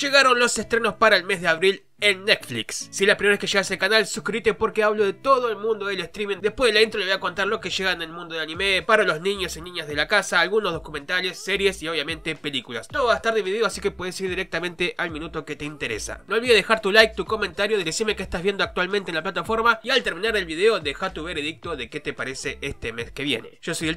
Llegaron los estrenos para el mes de abril en Netflix. Si la primera vez que llegas al canal, suscríbete porque hablo de todo el mundo del streaming. Después de la intro le voy a contar lo que llega en el mundo del anime para los niños y niñas de la casa, algunos documentales, series y obviamente películas. Todo va a estar dividido así que puedes ir directamente al minuto que te interesa. No olvides dejar tu like, tu comentario, decirme qué estás viendo actualmente en la plataforma y al terminar el video deja tu veredicto de qué te parece este mes que viene. Yo soy el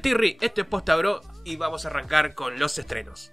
Tirri, esto es Posta Bro y vamos a arrancar con los estrenos.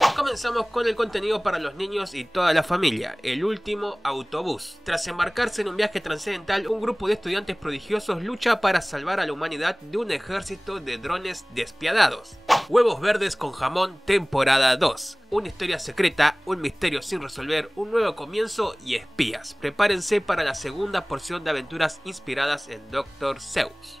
Comenzamos con el contenido para los niños y toda la familia, el último autobús. Tras embarcarse en un viaje trascendental, un grupo de estudiantes prodigiosos lucha para salvar a la humanidad de un ejército de drones despiadados. Huevos Verdes con Jamón, temporada 2. Una historia secreta, un misterio sin resolver, un nuevo comienzo y espías. Prepárense para la segunda porción de aventuras inspiradas en Doctor Zeus.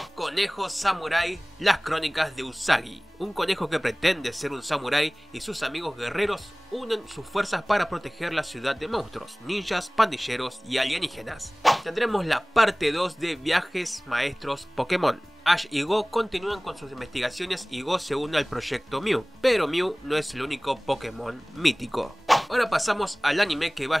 Conejo Samurai, las crónicas de Usagi. Un conejo que pretende ser un samurái y sus amigos guerreros unen sus fuerzas para proteger la ciudad de monstruos, ninjas, pandilleros y alienígenas. Tendremos la parte 2 de Viajes Maestros Pokémon. Ash y Go continúan con sus investigaciones y Go se une al proyecto Mew, pero Mew no es el único Pokémon mítico. Ahora pasamos al anime que va a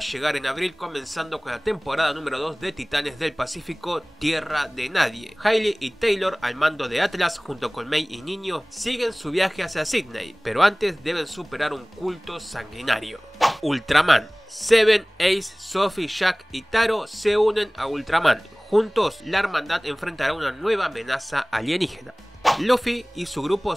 llegar en abril comenzando con la temporada número 2 de Titanes del Pacífico Tierra de Nadie. Hailey y Taylor al mando de Atlas junto con Mei y Niño siguen su viaje hacia Sydney, pero antes deben superar un culto sanguinario. Ultraman. Seven, Ace, Sophie, Jack y Taro se unen a Ultraman, Juntos, la hermandad enfrentará una nueva amenaza alienígena. Luffy y su grupo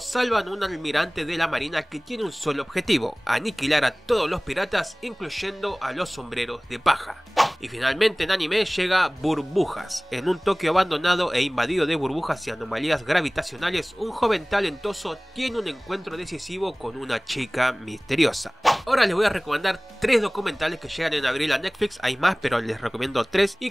salvan un almirante de la marina que tiene un solo objetivo, aniquilar a todos los piratas incluyendo a los sombreros de paja. Y finalmente en anime llega Burbujas. En un Tokio abandonado e invadido de burbujas y anomalías gravitacionales, un joven talentoso tiene un encuentro decisivo con una chica misteriosa. Ahora les voy a recomendar tres documentales que llegan en abril a Netflix, hay más pero les recomiendo tres y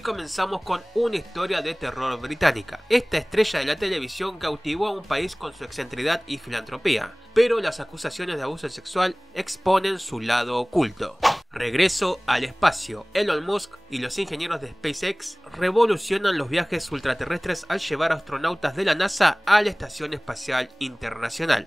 comenzamos con una historia de terror británica. Esta estrella de la televisión cautivó a un país con su excentridad y filantropía, pero las acusaciones de abuso sexual exponen su lado oculto. Regreso al espacio. Elon Musk y los ingenieros de SpaceX revolucionan los viajes ultraterrestres al llevar astronautas de la NASA a la Estación Espacial Internacional.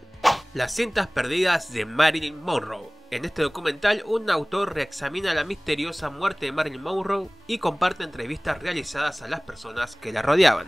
Las cintas perdidas de Marilyn Monroe. En este documental, un autor reexamina la misteriosa muerte de Marilyn Monroe y comparte entrevistas realizadas a las personas que la rodeaban.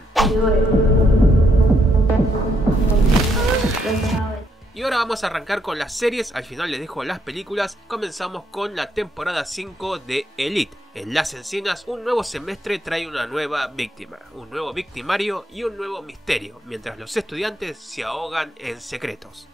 Y ahora vamos a arrancar con las series, al final les dejo las películas. Comenzamos con la temporada 5 de Elite. En las encinas, un nuevo semestre trae una nueva víctima, un nuevo victimario y un nuevo misterio, mientras los estudiantes se ahogan en secretos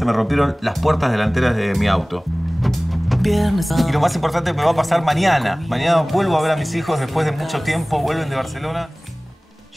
se me rompieron las puertas delanteras de mi auto. Y lo más importante me va a pasar mañana. Mañana vuelvo a ver a mis hijos después de mucho tiempo, vuelven de Barcelona.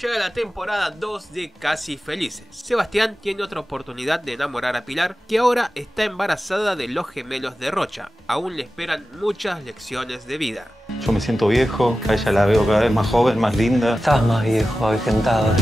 Llega la temporada 2 de Casi Felices. Sebastián tiene otra oportunidad de enamorar a Pilar, que ahora está embarazada de los gemelos de Rocha. Aún le esperan muchas lecciones de vida. Yo me siento viejo, a ella la veo cada vez más joven, más linda. Estás más viejo, avejentado.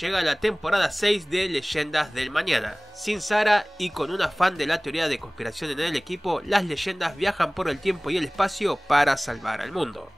Llega la temporada 6 de Leyendas del Mañana. Sin Sara y con un afán de la teoría de conspiración en el equipo, las leyendas viajan por el tiempo y el espacio para salvar al mundo.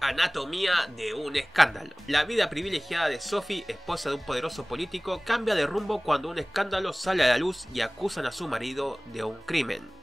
Anatomía de un escándalo. La vida privilegiada de Sophie, esposa de un poderoso político, cambia de rumbo cuando un escándalo sale a la luz y acusan a su marido de un crimen.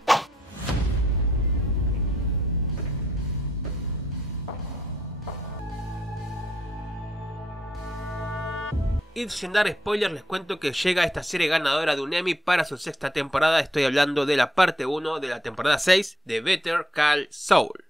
Y sin dar spoilers les cuento que llega esta serie ganadora de un Emmy para su sexta temporada. Estoy hablando de la parte 1 de la temporada 6 de Better Call Saul.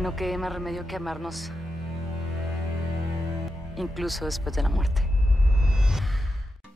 No quede más remedio que amarnos, incluso después de la muerte.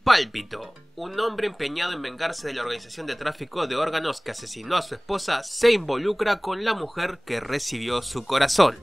Pálpito. Un hombre empeñado en vengarse de la organización de tráfico de órganos que asesinó a su esposa se involucra con la mujer que recibió su corazón.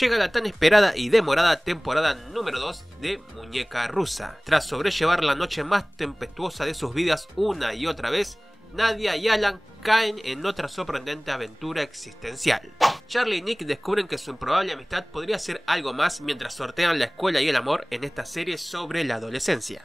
Llega la tan esperada y demorada temporada número 2 de Muñeca Rusa. Tras sobrellevar la noche más tempestuosa de sus vidas una y otra vez, Nadia y Alan caen en otra sorprendente aventura existencial. Charlie y Nick descubren que su improbable amistad podría ser algo más mientras sortean la escuela y el amor en esta serie sobre la adolescencia.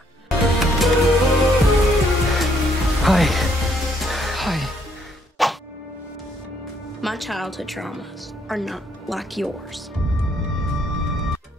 My childhood traumas are not like yours.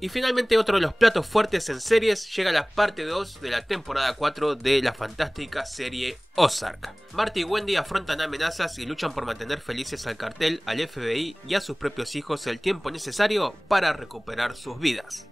Y finalmente otro de los platos fuertes en series llega a la parte 2 de la temporada 4 de la fantástica serie Ozark. Marty y Wendy afrontan amenazas y luchan por mantener felices al cartel, al FBI y a sus propios hijos el tiempo necesario para recuperar sus vidas.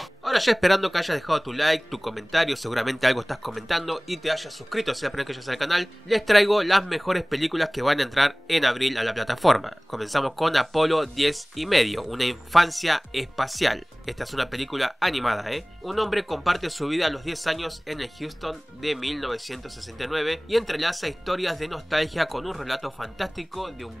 Ahora ya esperando que hayas dejado tu like, tu comentario, seguramente algo estás comentando y te hayas suscrito si es la primera que hayas al canal, les traigo las mejores películas que van a entrar en abril a la plataforma. Comenzamos con Apolo 10 y medio, una infancia espacial. Esta es una película animada, ¿eh? Un hombre comparte su vida a los 10 años en el Houston de 1969 y entrelaza historias de nostalgia con un relato fantástico de un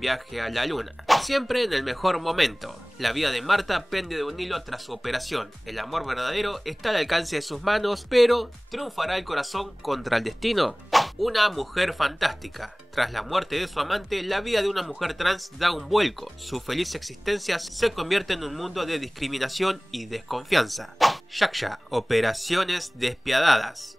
viaje a la luna. Siempre en el mejor momento. La vida de Marta pende de un hilo tras su operación. El amor verdadero está al alcance de sus manos, pero ¿triunfará el corazón contra el destino? Una mujer fantástica. Tras la muerte de su amante, la vida de una mujer trans da un vuelco. Su feliz existencia se convierte en un mundo de discriminación y desconfianza. Yaksha, operaciones despiadadas.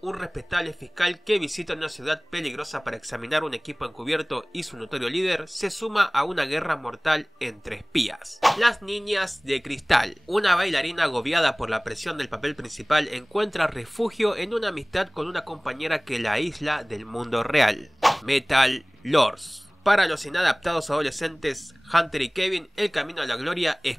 Un respetable fiscal que visita una ciudad peligrosa para examinar un equipo encubierto y su notorio líder se suma a una guerra mortal entre espías. Las niñas de cristal. Una bailarina agobiada por la presión del papel principal encuentra refugio en una amistad con una compañera que la aísla del mundo real. Metal Lords. Para los inadaptados adolescentes Hunter y Kevin, el camino a la gloria es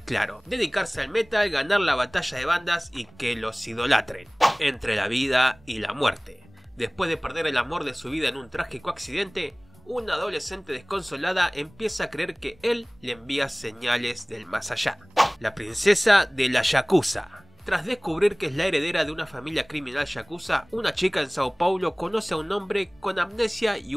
claro. Dedicarse al metal, ganar la batalla de bandas y que los idolatren. Entre la vida y la muerte. Después de perder el amor de su vida en un trágico accidente, una adolescente desconsolada empieza a creer que él le envía señales del más allá. La princesa de la Yakuza. Tras descubrir que es la heredera de una familia criminal yakuza, una chica en Sao Paulo conoce a un hombre con amnesia y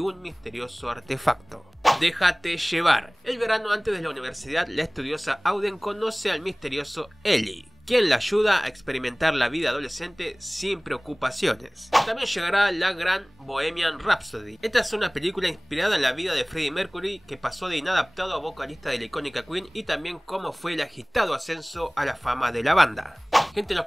un misterioso artefacto. Déjate llevar. El verano antes de la universidad, la estudiosa Auden conoce al misterioso Ellie, quien la ayuda a experimentar la vida adolescente sin preocupaciones. También llegará la gran Bohemian Rhapsody. Esta es una película inspirada en la vida de Freddie Mercury que pasó de inadaptado a vocalista de la icónica Queen y también cómo fue el agitado ascenso a la fama de la banda. Gente, en los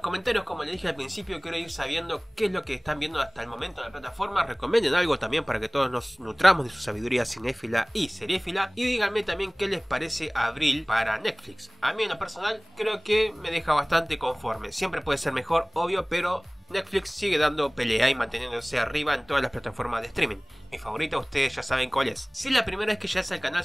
comentarios, como les dije al principio, quiero ir sabiendo qué es lo que están viendo hasta el momento en la plataforma. Recomienden algo también para que todos nos nutramos de su sabiduría cinéfila y seriéfila. Y díganme también qué les parece Abril para Netflix. A mí en lo personal creo que me deja bastante conforme. Siempre puede ser mejor, obvio, pero Netflix sigue dando pelea y manteniéndose arriba en todas las plataformas de streaming. Mi favorita ustedes ya saben cuál es. Si es la primera vez que llegas al canal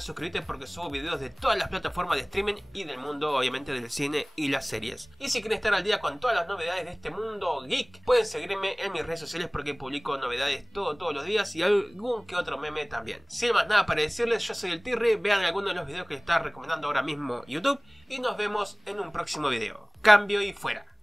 suscríbete porque subo videos de todas las plataformas de streaming y del mundo obviamente del cine y las series. Y si quieren estar al día con todas las novedades de este mundo geek, pueden seguirme en mis redes sociales porque publico novedades todo, todos los días y algún que otro meme también. Sin más nada para decirles, yo soy el Tirri, vean alguno de los videos que está recomendando ahora mismo YouTube y nos vemos en un próximo video. Cambio y fuera.